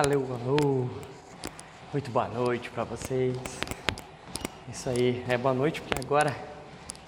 Alô, alô. Muito boa noite para vocês. Isso aí, é boa noite porque agora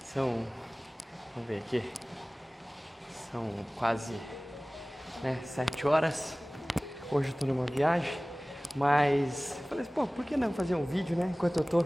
são, vamos ver aqui, são quase né, sete horas. Hoje eu tô numa viagem, mas falei assim, pô, por que não fazer um vídeo, né? Enquanto eu tô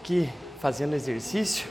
aqui fazendo exercício,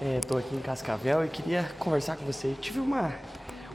é, tô aqui em Cascavel e queria conversar com você. tive uma,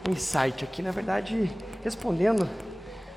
um insight aqui, na verdade, respondendo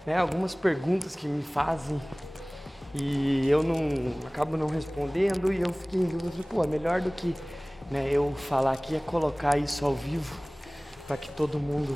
né, algumas perguntas que me fazem e eu não acabo não respondendo e eu fiquei em dúvida, pô, é melhor do que né, eu falar aqui é colocar isso ao vivo para que todo mundo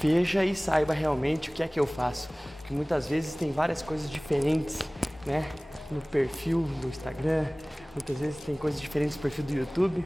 veja e saiba realmente o que é que eu faço. Porque muitas vezes tem várias coisas diferentes, né, no perfil do Instagram, muitas vezes tem coisas diferentes no perfil do YouTube.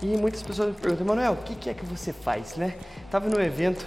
E muitas pessoas me perguntam, Manuel, o que, que é que você faz, né? Tava no evento,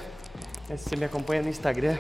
né, você me acompanha no Instagram,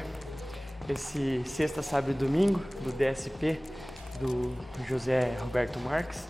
esse sexta, sábado e domingo do DSP do José Roberto Marques,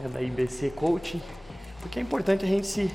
né, da IBC Coaching, porque é importante a gente se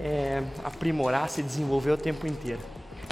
é, aprimorar, se desenvolver o tempo inteiro.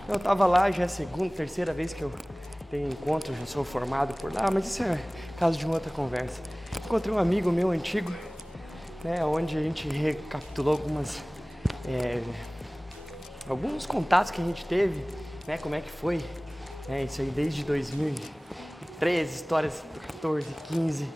Eu estava lá, já é a segunda, terceira vez que eu tenho encontro, já sou formado por lá, mas isso é caso de uma outra conversa. Encontrei um amigo meu antigo, né, onde a gente recapitulou algumas, é, alguns contatos que a gente teve, né, como é que foi é, isso aí desde 2013, histórias 14, 15.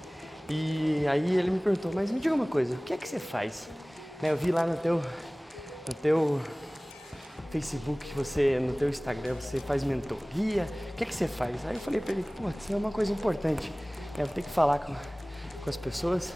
E aí ele me perguntou, mas me diga uma coisa, o que é que você faz? Né, eu vi lá no teu, no teu Facebook, você, no teu Instagram, você faz mentoria, o que é que você faz? Aí eu falei para ele, pô, isso é uma coisa importante. Né, eu tenho que falar com, com as pessoas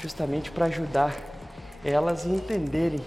justamente para ajudar elas a entenderem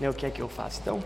né, o que é que eu faço. Então,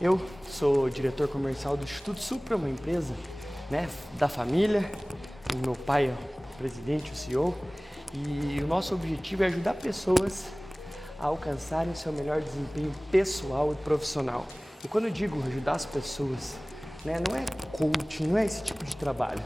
eu sou diretor comercial do Instituto Supra, uma empresa né, da família. O meu pai é o presidente, o CEO. E o nosso objetivo é ajudar pessoas a alcançarem seu melhor desempenho pessoal e profissional. E quando eu digo ajudar as pessoas, né, não é coaching, não é esse tipo de trabalho.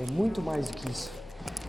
É muito mais do que isso.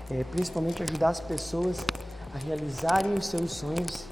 É principalmente ajudar as pessoas a realizarem os seus sonhos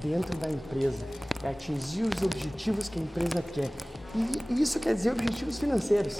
dentro da empresa, é atingir os objetivos que a empresa quer. E isso quer dizer objetivos financeiros.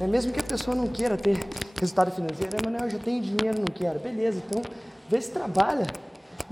É mesmo que a pessoa não queira ter resultado financeiro, é, Manuel, eu já tenho dinheiro, não quero. Beleza, então vê se trabalha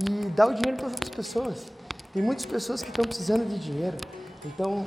e dá o dinheiro para as outras pessoas. Tem muitas pessoas que estão precisando de dinheiro. Então,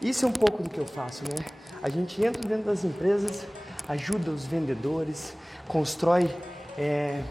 isso é um pouco do que eu faço, né? A gente entra dentro das empresas, ajuda os vendedores, constrói é,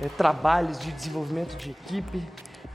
é, trabalhos de desenvolvimento de equipe,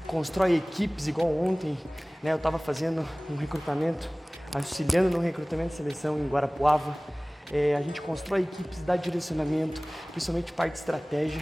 constrói equipes igual ontem, né? Eu estava fazendo um recrutamento auxiliando no recrutamento e seleção em Guarapuava. É, a gente constrói equipes, dá direcionamento, principalmente parte estratégia,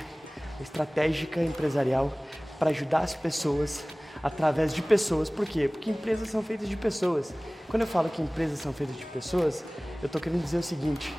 estratégica empresarial, para ajudar as pessoas através de pessoas. Por quê? Porque empresas são feitas de pessoas. Quando eu falo que empresas são feitas de pessoas, eu estou querendo dizer o seguinte,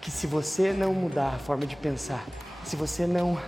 que se você não mudar a forma de pensar, se você não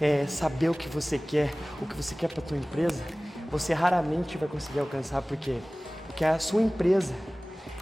é, saber o que você quer, o que você quer para a tua empresa, você raramente vai conseguir alcançar. Por quê? Porque a sua empresa,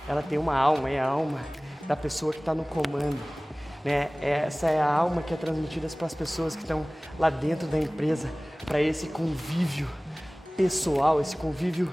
ela tem uma alma, é a alma da pessoa que está no comando. Né? Essa é a alma que é transmitida para as pessoas que estão lá dentro da empresa, para esse convívio pessoal, esse convívio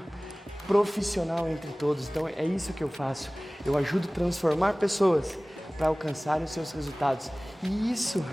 profissional entre todos. Então é isso que eu faço. Eu ajudo a transformar pessoas para alcançarem os seus resultados. E isso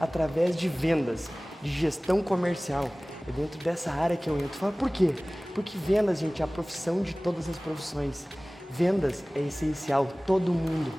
através de vendas, de gestão comercial. É dentro dessa área que eu entro. Fala, por quê? Porque vendas, gente, é a profissão de todas as profissões. Vendas é essencial, todo mundo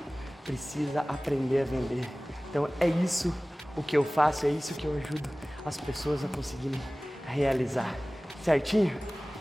precisa aprender a vender. Então é isso o que eu faço, é isso que eu ajudo as pessoas a conseguirem realizar. Certinho?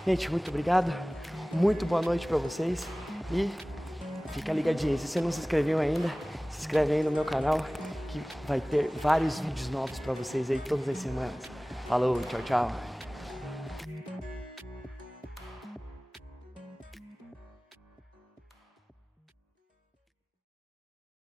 Gente, muito obrigado. Muito boa noite para vocês e fica ligadinho. Se você não se inscreveu ainda, se inscreve aí no meu canal que vai ter vários vídeos novos para vocês aí todas as semanas. Falou, tchau, tchau.